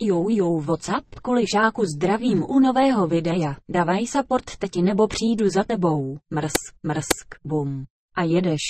Jo jo WhatsApp koližáku zdravím u nového videa, davaj support teď nebo přijdu za tebou, mrsk, mrsk, bum. A jedeš.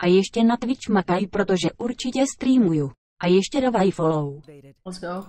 A ještě na Twitch makaj, protože určitě streamuju. A ještě davaj follow. Let's go.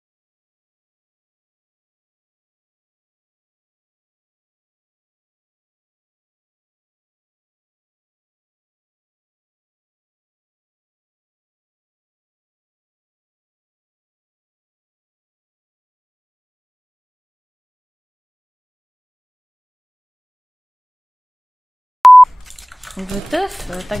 WTF, tak,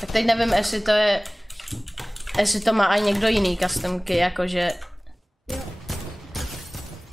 tak teď nevím, jestli to je, jestli to má i někdo jiný customky, jakože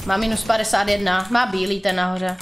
má minus 51, má bílý ten nahoře.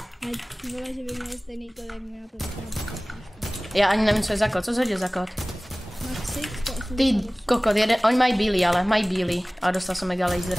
Já ani nevím, co je za kód, co zhodil za kód? Maxi, 180. Ty kokot, jeden, oni mají bílý, ale mají bílý. A dostal jsem mega laser.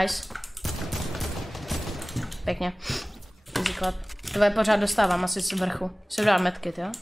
Nice. Pěkně. Easy clap. Tvoje pořád dostávám asi z vrchu. Se dá medkit, jo?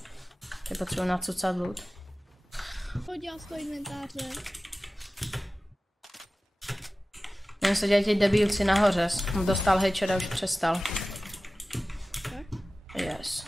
Teď potřebuji nacucat loot. Hodila z toho inventáře. Nevím, se dělají ti debilci nahoře. Dostal headshot a už přestal. Tak? Yes.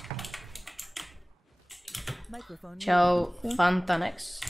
Čau, Fantanex.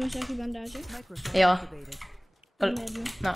Máš nějaký bandáže? Jo. No.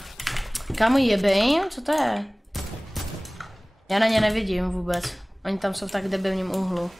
Kamu jebej? Co to je? Já na ně nevidím vůbec. Oni tam jsou v tak debilním úhlu.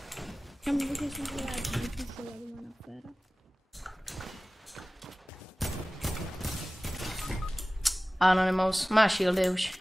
Anonymous. Má shieldy už.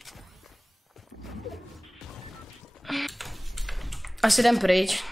Asi jdem pryč.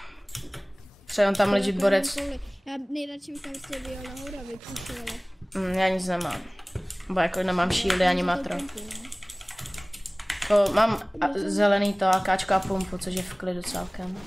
Třeba on tam legit borec. Já nejradši bych tam prostě vyjel nahoru a vypustila. Mm, já nic nemám. Bo jako nemám shieldy ani matro. To mám a, zelený to AKčko a pumpu, což je v klidu celkem.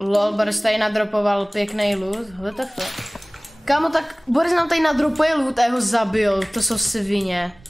Lol, Boris tady nadropoval pěkný loot. WTF. Kámo, tak Boris nám tady nadropuje loot a jeho zabil. To jsou svině.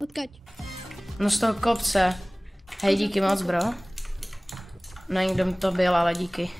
Odkaď? No z toho kopce. Hej, díky moc, bro. Nevím, kdo to byl, ale díky.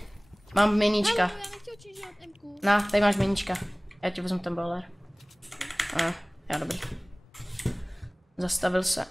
Mám Mku. Na, tady máš miníčka. Já ti vezmu ten boiler. A, já dobrý. Zastavil se.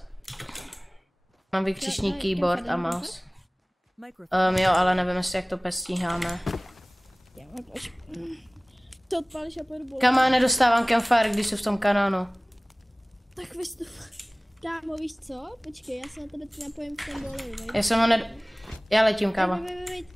Mám vykřičník já- keyboard a mouse. Um, jo, ale nevím, jestli jak to pestíháme. To odpálíš a pojedu. Kam já nedostávám campfire, když jsou v tom kanánu. Tak vystup. Kámo, víš co? Počkej, já se na tebe napojím v tom vej. Já jsem ho ned... Já letím, kámo.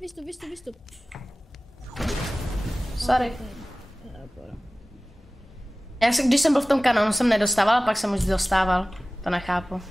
Vystup, vystup, vystup. Sorry. Eh, pohoda. Já se, když jsem byl v tom kanánu, jsem nedostával, a pak jsem už dostával. To nechápu.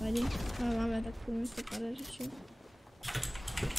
Vadí. No, máme takovou místo pade řeči.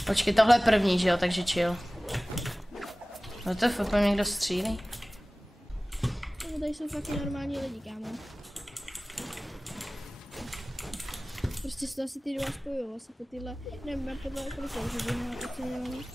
Počkej, tohle je první, že jo, takže chill. No to je fakt někdo střílí. No, tady jsou fakt normální lidi, kámo. Prostě se to asi ty dva spojují, asi po tyhle, nevím, já podle kolik je, že by měla oceněný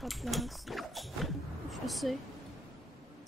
15, už asi.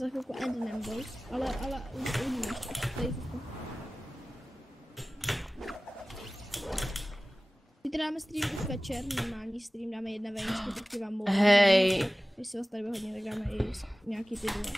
Za chvilku end numbers, ale, ale uvidíme ještě, tady. Zítra dáme stream už večer, normální stream, dáme jedna vejničku, taky vám mohu. Hej, Když se vás tady bude hodně, tak dáme i nějaký ty dvě.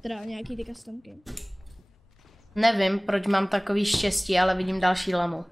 Teda nějaký ty customky. nevím, proč mám takový štěstí, ale vidím další lamu.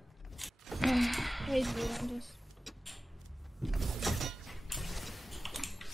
Hej, zbírám dost.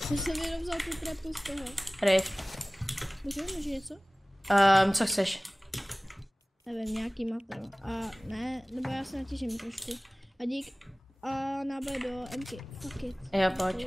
Jsem se jenom vzal tu trapu z toho. Rift. Můžeme, může něco? Um, co chceš? Nevím, nějaký matro. A ne, nebo já se natěžím trošku. A dík. A náboj do MK. Fuck it. Jo, pojď.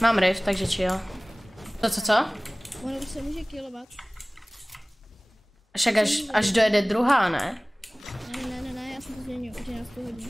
Mám rift, takže chill. To co, co? Ono už se může killovat. Však až, až dojede druhá, ne? Ne, ne, ne, ne, já jsem to změnil, že nás to hodně.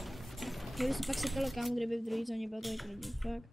Kdyby se pak sekalo kámo, kdyby v druhé zóně bylo tolik lidí. Fakt.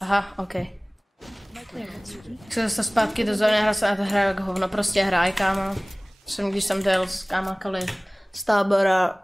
Aha, ok. To Tak se zpátky do zóny, hrál jsem na to hraju jak hovno, prostě hraj, kámo. Jsem, když jsem dojel s kámakali z tábora,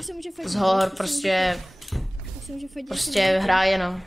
se z hor, prostě, se prostě hraj jenom.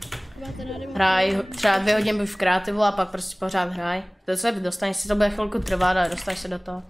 Hraj, třeba dvě hodiny buď v kreativu a pak prostě pořád hraj. To se dostaneš si, to bude chvilku trvat, ale dostaneš se do toho.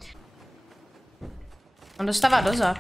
On dostává dozad.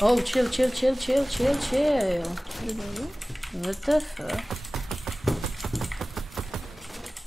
Oh, chill, chill, chill, chill, chill, chill. WTF.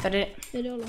Tady, Jde dole.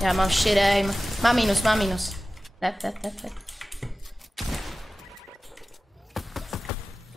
já mám aim. Mám minus, mám minus. Tep, tep, tep, tep.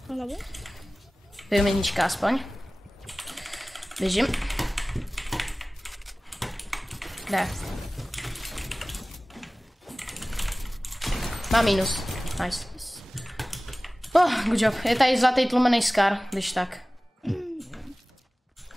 Hlavu. Vyměníčka aspoň. Běžím. Jde. Má minus. Nice. Oh, good job. Je tady zlatý tlumený skar, když tak.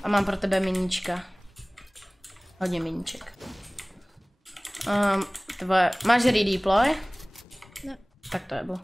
A mám pro tebe miníčka. Hodně miníček. Um, tvoje, máš redeploy? Ne, Tak to je bylo.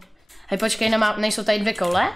Hej, počkej, nemá, nejsou tady dvě koule?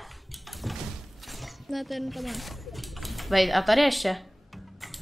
ne, to jenom tam je. Vej, a tady ještě?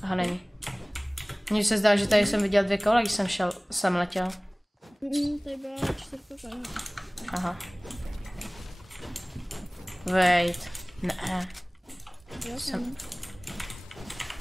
Aha, není. Mně se zdá, že tady jsem viděl dvě kola, když jsem šel, jsem letěl. Mm, tady byla kola. Aha. Wait. Ne. Jo, Jsem- jsem.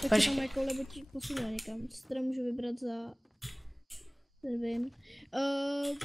Tak se tam jako lebo ti posunula někam. Si teda můžu vybrat za... Nevím. Uh,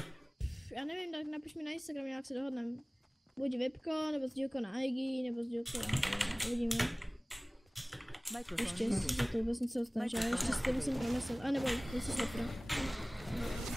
já nevím, tak napiš mi na Instagram, jak se dohodneme. Buď Vipko, nebo sdílko na IG, nebo sdílko na... Uvidíme. Ještě, jestli se to vůbec něco stane, že já ještě si to musím promyslet. A nebo, jestli se pro.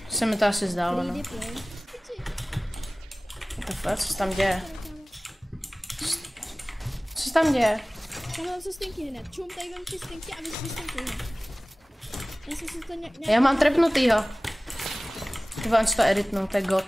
Se mi to asi zdálo, no. Co se tam děje? Co se tam děje? Já mám trepnutýho. Ty vám to editnu, to je god.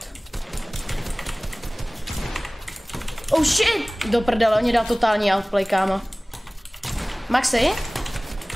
Oh shit! Do prdele, oni dal totální outplay, kámo. Maxi?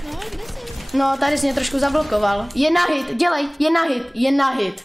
No, kde? No, tady jsi mě trošku zablokoval. Je na hit, dělej, je na hit, je na hit.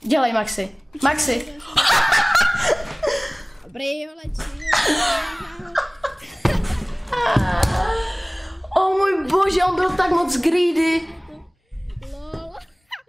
Dělej, Maxi. Maxi. Dobrý. O můj bože, on byl tak moc greedy.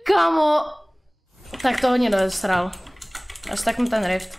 Kámo. Tak to hodně dosral. Až tak mu ten rift.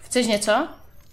Chceš něco?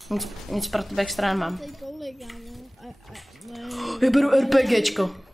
Nic, nic pro tebe extra nemám. Tady kouli, kámo. A, a, ne. Já beru RPGčko.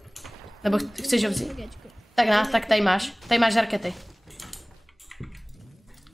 Nebo ch- chceš ho vzít? Tak na, tak tady máš. Tady máš rakety.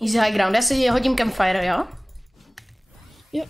Easy high ground. Já si hodím campfire, jo? Jo.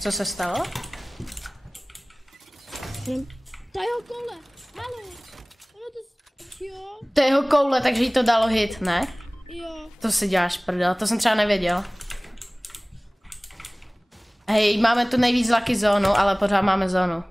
Co se stalo? Ta jeho koule. Halo. Ono to... Jo. To je jeho koule, takže jí to dalo hit, ne? Jo. To si děláš prdel, to jsem třeba nevěděl. Hej, máme tu nejvíc lucky zónu, ale pořád máme zónu.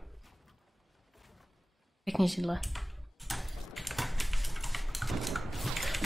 Pěkný židle.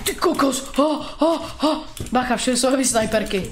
Ty kokos! Ho, ho, ho. Bacha, všude jsou heavy sniperky.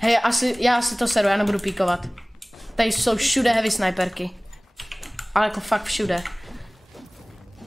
Hej, asi, já si to seru, já nebudu píkovat. Tady jsou všude heavy sniperky. Ale jako fakt všude.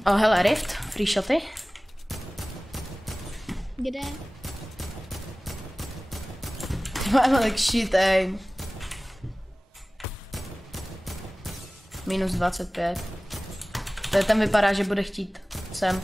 O, hele, rift, free shoty. Kde? Ty máme tak shit aim. Minus 25. To je ten vypadá, že bude chtít sem.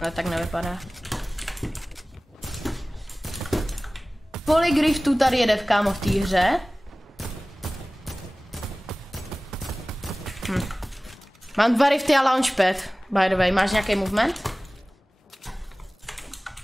Ale tak nevypadá. Kolik riftů tady jede v kámo v té hře? Hm. Mám dva rifty a launchpad. By the way, máš nějaký movement?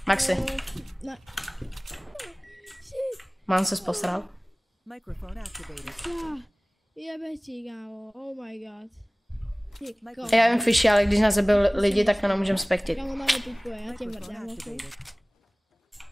Maxi, Ne. mám se posral. Ah, Jebe ti, kámo. Oh my god. Já vím fishy, ale když nás zabil lidi, tak to nemůžeme spektit.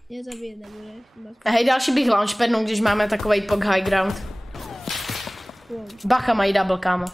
Mě zabít nebudeš. A hej, další bych launchpadnul, když máme takový pog high ground. Bacha mají double, kámo.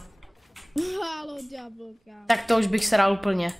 Halo, double, kámo. Tak to už bych sral úplně.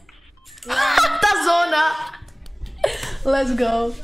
Ta zóna! Let's go.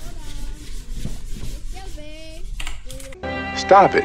Stop it.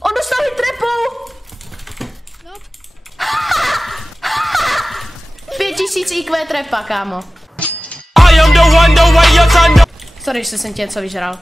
On dostal trepou! No, 5000 IQ trepa, kámo. Sorry, že jsem tě něco vyžral.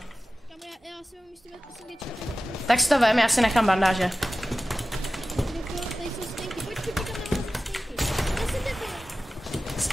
Tak si to vem, já si nechám bandáže.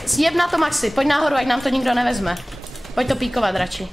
Sjeb na to, Maxi, pojď nahoru, ať nám to nikdo nevezme. Pojď to píkovat radši.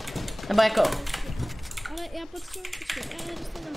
Nebo jako, Ale já potřebuji, počkej, já nedostanu.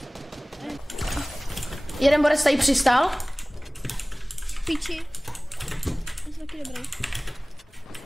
jeden borec tady přistál. Piči. Taky dobrý.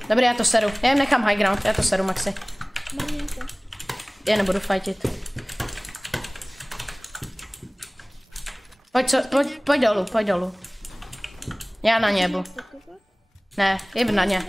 Dobrý, já to seru. Já jim nechám high ground, já to seru, Maxi. Já nebudu fightit. Pojď, co, pojď, pojď dolů, pojď dolů. Já na něbu. Ne, jeb na ně.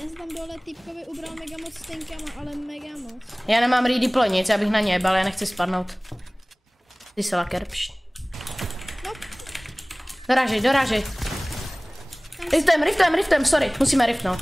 Já jsem tam dole týpkovi ubral mega moc stenkama, ale mega moc. Já nemám redeploy nic, já bych na ně jebal, já nechci spadnout. Ty se laker, pš. No, Doražej, doražej. Riftem, riftem, riftem, sorry, musíme riftnout.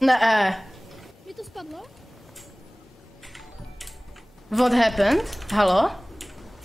Ne, eh, mi to spadlo? what happened? Halo?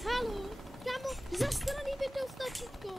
Halo, kámo, zastraný Windows tlačítko.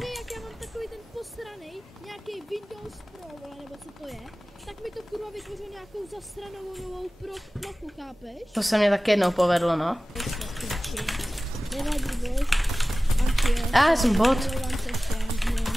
Ne, jak já mám takový ten posraný, nějaký Windows Pro, vole, nebo co to je, tak mi to kurva vytvořilo nějakou zasranou novou pro plochu, chápeš? To se mě tak jednou povedlo, no. Nevadí, bož. Antio. Já jsem bot.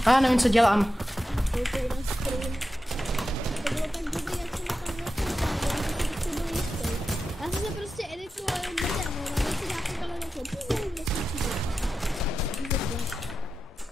A já nevím, co dělám. To já.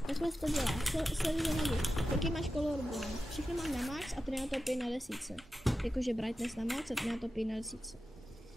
Já to dělá, se, se nevadí. Jaký máš color blond? Všechno mám na max a ty na topy na desíce. Jakože brightness na max a ty na topy na desíce.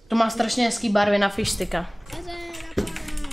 To má strašně hezký barvy na fishsticka. Eze, na pana!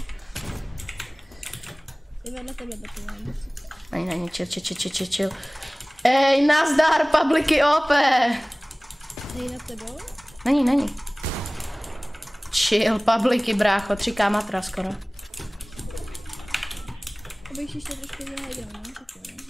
Je vedle tebe. Není, není, chill, chill, chill, chill, chill. Ej, nazdar, publiky OP! Nej nad tebou? Není, není. Chill, publiky, brácho, 3K matra skoro. Abych ještě trošku no?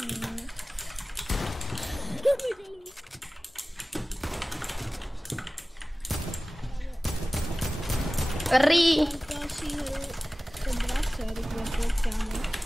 No. no. Rí! Další hru, to.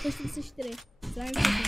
144, zdravím.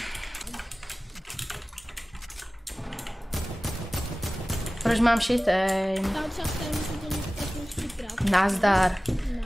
Proč mám shit aim? Tam třeba to. Nazdar.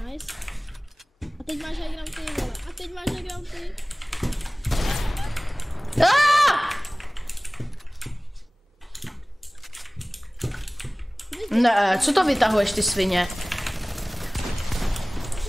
Nice. A teď máš high ty, vole. A teď máš high ty. Ah! Ne, co to vytahuješ ty svině?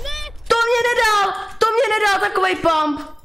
Ne! To mě nedal! To mě nedal takovej pump!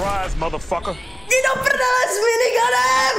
Surprise, motherfucker. Jdi do prdele s miniganem!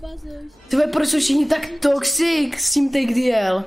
Bazuš. Ty vole, proč jsou všichni tak toxic s tím take DL?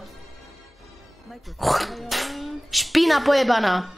Špína pojebaná.